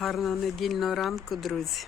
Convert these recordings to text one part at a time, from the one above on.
Гарного недільного ранку, друзі.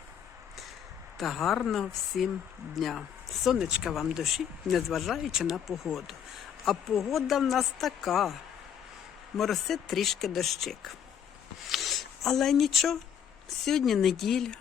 Та гарного всім дня. Сонечка вам душі, незважаючи на погоду. А погода в нас така. Моросить трішки дощик. Але нічого, сьогодні неділя.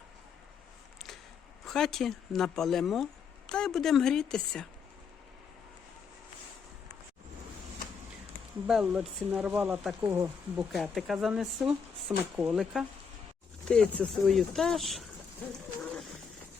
В хаті напалимо та й будемо грітися. Беллоці нарвала такого букетика занесу, смаколика. Птицю свою теж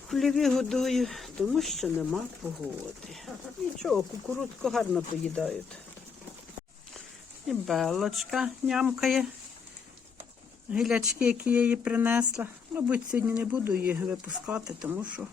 хліві годую, тому що нема погоди. Нічого, кукурудзку гарно поїдають. І белочка нямкає. Гілячки, які я їй принесла. Мабуть, сьогодні не буду її випускати, тому що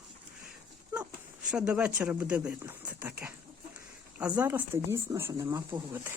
ну, ще до вечора буде видно. Це таке. А зараз то дійсно, що нема погоди.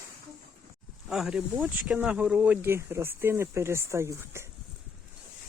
А грибочки на городі рости не перестають.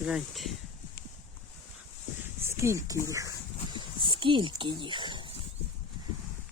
Гляньте. Скільки їх? Скільки їх?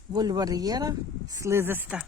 Вольвар'єра слизиста.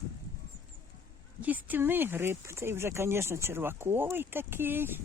Їстівний гриб. Цей вже, звісно, черваковий такий.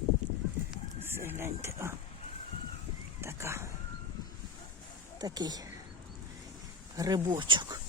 Все, гляньте. О. Така. Такий грибочок.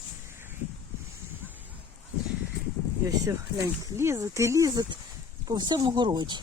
І все, гляньте, лізуть і лізуть по всьому городі.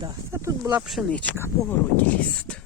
Да. А тут була пшеничка, по городі лізуть.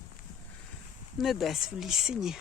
Не десь в лісі, ні.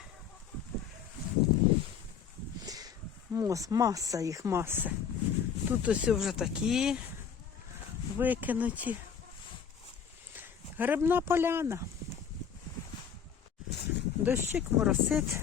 Мос, маса їх, маса. Тут ось вже такі викинуті. Грибна поляна. Дощик моросить,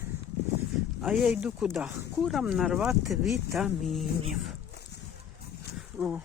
а я йду куди? Курам нарвати вітамінів. О,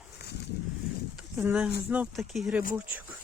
тут знов такий грибочок.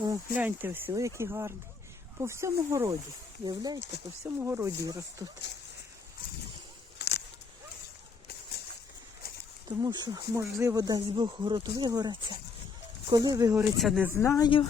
О, гляньте все, який гарний. По всьому городі. Уявляєте, по всьому городі ростуть. Тому що, можливо, дасть Бог город вигориться. Коли вигориться, не знаю.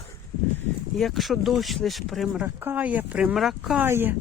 Якщо дощ лиш примракає, примракає.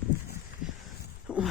Ой.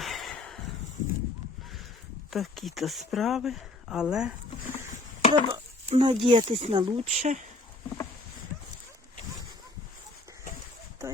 Такі то справи, але треба надіятись на лучше.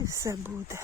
Та все буде.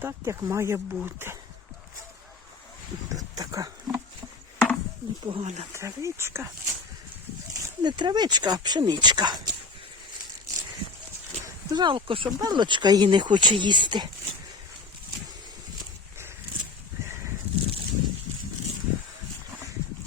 Так, як має бути. Тут така непогана травичка. Не травичка, а пшеничка. Жалко, що белочка її не хоче їсти.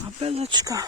А белочка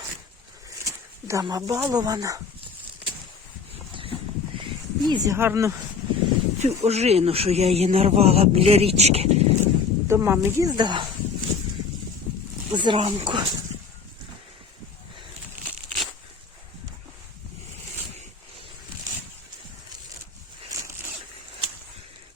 дама балована. Їсть гарно цю ожину, що я її нарвала біля річки. До мами їздила зранку.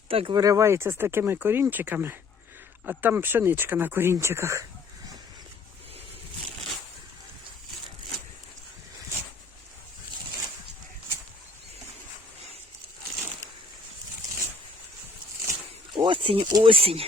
Так виривається з такими корінчиками, а там пшеничка на корінчиках. Осінь, осінь.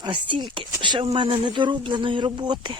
А стільки ще в мене недоробленої роботи.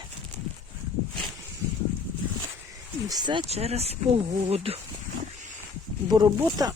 І все через погоду. Бо робота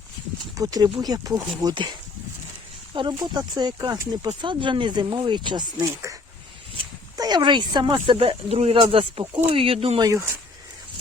потребує погоди. А робота це яка непосаджений зимовий часник. Та я вже й сама себе другий раз заспокоюю, думаю,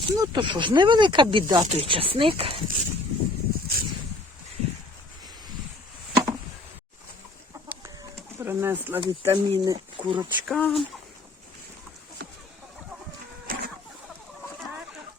ну то що ж, невелика біда той часник. Принесла вітаміни курочкам.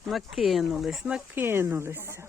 Накинулись, накинулися.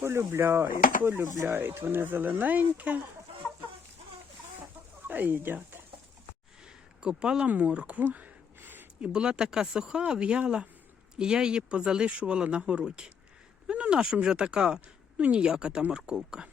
Полюбляють, полюбляють. Вони зелененьке. Та їдять. Копала моркву і була така суха, в'яла, і я її позалишувала на городі. Ну, на нашому вже така, ну ніяка та морковка.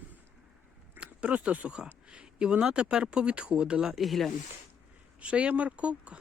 Просто суха. І вона тепер повідходила. І гляньте, ще є морковка.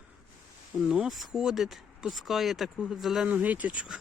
Воно сходить, пускає таку зелену гитячку.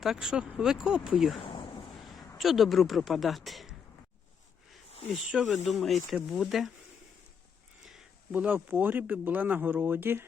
Так що викопую. Що добру пропадати? І що ви думаєте буде? Була в погрібі, була на городі.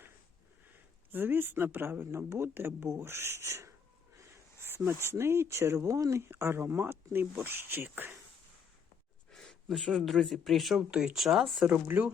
Звісно, правильно, буде борщ. Смачний, червоний, ароматний борщик. Ну що ж, друзі, прийшов той час, роблю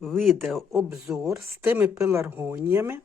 відеообзор з тими пеларгоніями,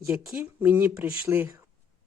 які мені прийшли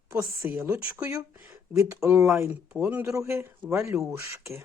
посилочкою від онлайн-подруги Валюшки.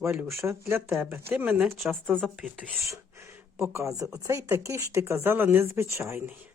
Валюша, для тебе. Ти мене часто запитуєш. Показую. Оцей такий ж ти казала незвичайний.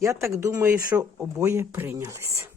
Я так думаю, що обоє прийнялись.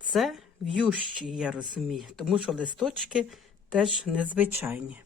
Це в'ющі, я розумію, тому що листочки теж незвичайні.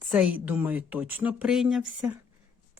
Цей, думаю, точно прийнявся.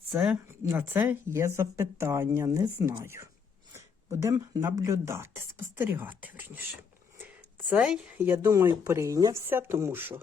Це, на це є запитання, не знаю. Будемо наблюдати, спостерігати верніше. Цей, я думаю, прийнявся, тому що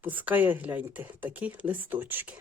пускає, гляньте, такі листочки.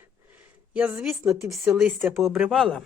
Я, звісно, ті всі листя пообривала.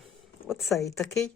Оцей такий.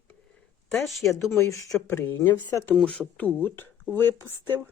Теж, я думаю, що прийнявся, тому що тут випустив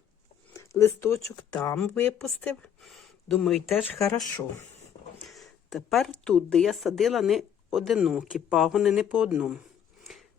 листочок, там випустив. Думаю, теж хорошо. Тепер тут, де я садила не одинокі, пагони не по одному.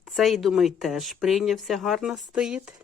Цей, думаю, теж прийнявся, гарно стоїть.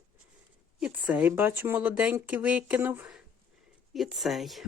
І цей, бачу, молоденький викинув. І цей.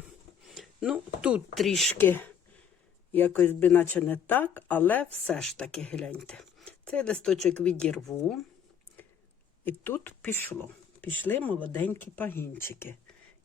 Ну, тут трішки якось би наче не так, але все ж таки гляньте. Цей листочок відірву. І тут пішло. Пішли молоденькі пагінчики.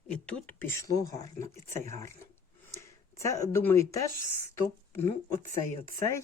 І тут пішло гарно. І цей гарно. Це, думаю, теж стоп. Ну, оцей, оцей.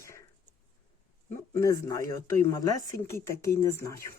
Ну, не знаю. Той малесенький, такий не знаю.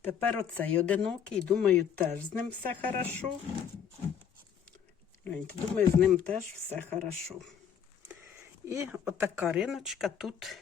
Тепер оцей одинокий. Думаю, теж з ним все хорошо. Думаю, з ним теж все хорошо. І отака риночка тут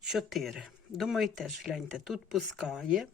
4. Думаю, теж гляньте, тут пускає.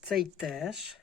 Цей теж,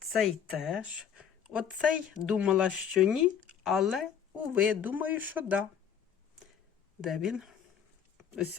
цей теж. Оцей думала, що ні, але уви, думаю, що да. Де він? Ось.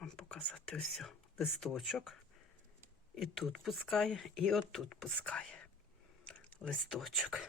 Вам показати ось листочок. І тут пускає, і отут пускає листочок.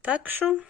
Так що,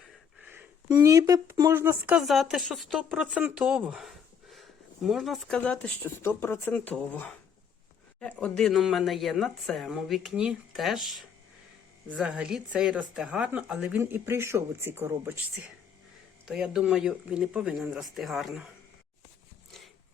ніби можна сказати, що стопроцентово. Можна сказати, що стопроцентово. Один у мене є на цьому вікні, теж взагалі цей росте гарно, але він і прийшов у цій коробочці. То я думаю, він і повинен рости гарно.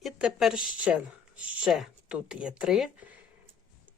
І тепер ще, ще тут є три.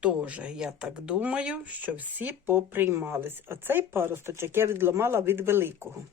Тоже, я так думаю, що всі поприймались. Оцей паросточок я відламала від великого.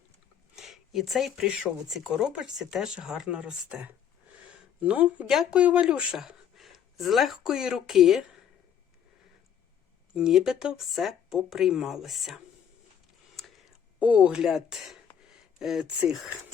І цей прийшов у цій коробочці, теж гарно росте. Ну, дякую, Валюша. З легкої руки нібито все поприймалося. Огляд е, цих,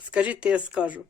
скажіть, я скажу.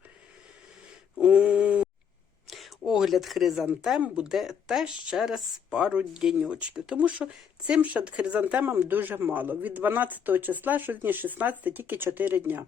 Огляд хризантем буде теж через пару днячків, тому що цим хризантемам дуже мало. Від 12 числа, сьогодні 16, тільки 4 дня.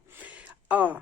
А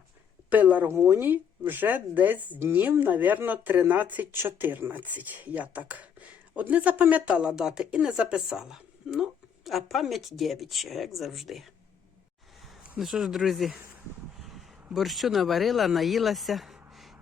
пеларгоній вже десь днів, навірно, 13-14. Я так от не запам'ятала дати і не записала. Ну, а пам'ять дівча, як завжди. Ну що ж, друзі, борщу наварила, наїлася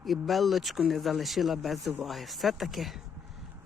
і беллочку не залишила без уваги. Все-таки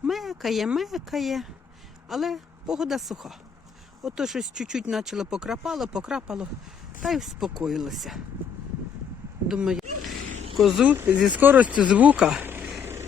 мекає, мекає, але погода суха. Ото щось чуть-чуть почало покрапало, покрапало, та й вспокоїлося. Думаю, козу зі скоростю звука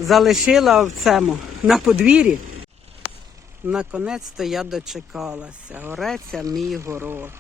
залишила в цьому на подвір'ї. Наконець-то я дочекалася. Гореться мій город.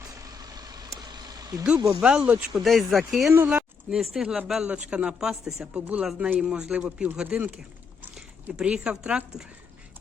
Йду, бо беллочку десь закинула. Не встигла беллочка напастися, побула з нею, можливо, півгодинки. І приїхав трактор.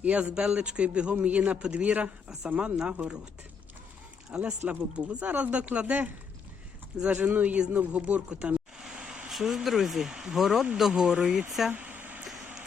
Я з беллочкою бігом її на подвір'я, а сама на город. Але слава Богу, зараз докладе, зажену її знов в гобурку там. Що ж, друзі, город догорується.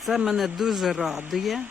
Це мене дуже радує.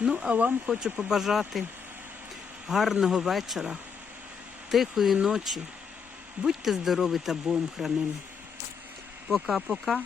Ну, а вам хочу побажати гарного вечора, тихої ночі. Будьте здорові та Богом храним. Пока-пока.